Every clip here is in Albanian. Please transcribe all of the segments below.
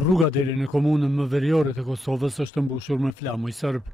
Rruga deri në komunën më veriore të Kosovës është mbushur me flamuj serb.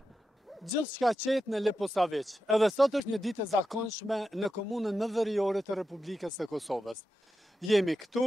Gjithçka qetë në Leposaviq. Edhe sot është një ditë e zakonshme në komunën më veriore të Republikës së Kosovës. Jemi këtu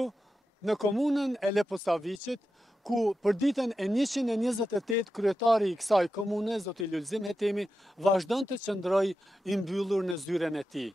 në komunën e Leposaviqit, ku për ditën e 128 kryetari i kësaj komune, zoti Lulzim Hetemi, vazhdon të qëndrojë i mbyllur në zyrën e tij.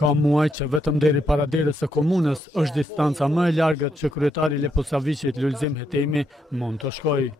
Ka muaj që vetëm deri para derës së komunës është distanca më e largët që kryetari i Leposaviqit Lulzim Hetemi mund të shkojë.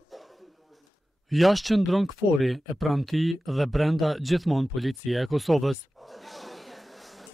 Jashtë qëndron KFOR-i e pranë tij dhe brenda gjithmonë policia e Kosovës.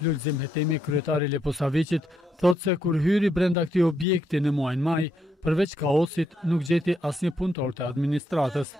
Lulzim Hetemi, kryetar i Leposaviqit, thotë se kur hyri brenda këtij objekti në muajin maj, përveç kaosit nuk gjeti asnjë punëtor të administratës.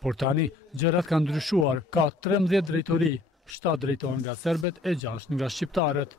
Por tani, gjërat kanë ndryshuar, ka 13 drejtori, Shtatë drejtohen nga serbët e gjashtë nga shqiptarët.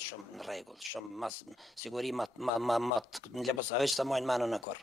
Shumë në rregull, shumë ma siguri m'ka në Leposaviq sa mojnë mënë në korr.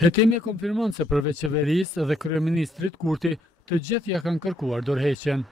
Hetemi e konfirmon se përveç qeverisë dhe kryeministrit Kurti, të gjithë ia kanë kërkuar dorëheqjen.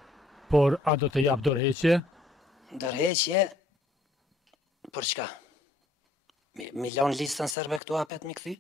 Por a do të japë dorëheqje? Dorëheqje për çka? Me lon listën serbe këtu apet me i kthy?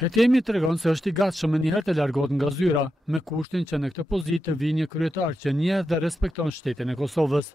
Hetemi tregon se është i gatshëm menjëherë të largohet nga zyra, me kushtin që në këtë pozitë të vijë një kryetar që njeh dhe respekton shtetin e Kosovës.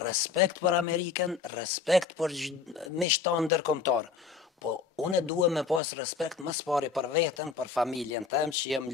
Respekt për Amerikën, respekt për miqtë tanë ndërkombëtarë, po unë duhem me pas respekt mas pari për veten, për familjen tem që jam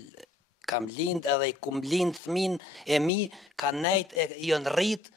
Kam lind edhe i kum lind fmijën e mi kan nejt e jon rrit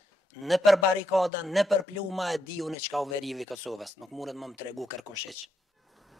nëpër barikada nëpër pluma e di unë çka u veri t'Kosovës nuk munet me më tregu kerkush hiç.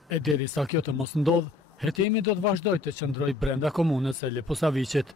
E derisa kjo të mos ndodhë, Hetemi do të vazhdojë të qëndrojë brenda komunës së Leposaviqit.